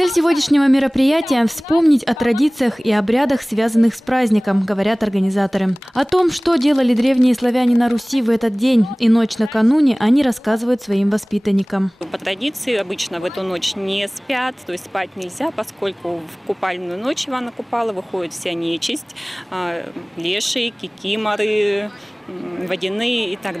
Цель сегодняшнего мероприятия – вспомнить о традициях и обрядах, связанных с праздником, говорят организаторы. О том, что делали древние славяне на Руси в этот день и ночь накануне, они рассказывают своим воспитанникам. По традиции обычно в эту ночь не спят, то есть спать нельзя, поскольку в купальную ночь Ивана Купала выходит вся нечисть, а, лешие, кикиморы, водяные и так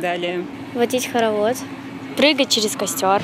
далее. водить хоровод, прыгать через костер.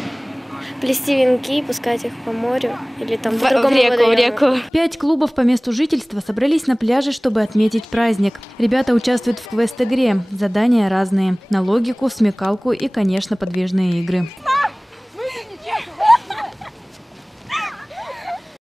Плести венки, пускать их по морю или там В, по в другому реку, в реку. Пять клубов по месту жительства собрались на пляже, чтобы отметить праздник. Ребята участвуют в квест-игре. Задания разные. На логику, смекалку и, конечно, подвижные игры.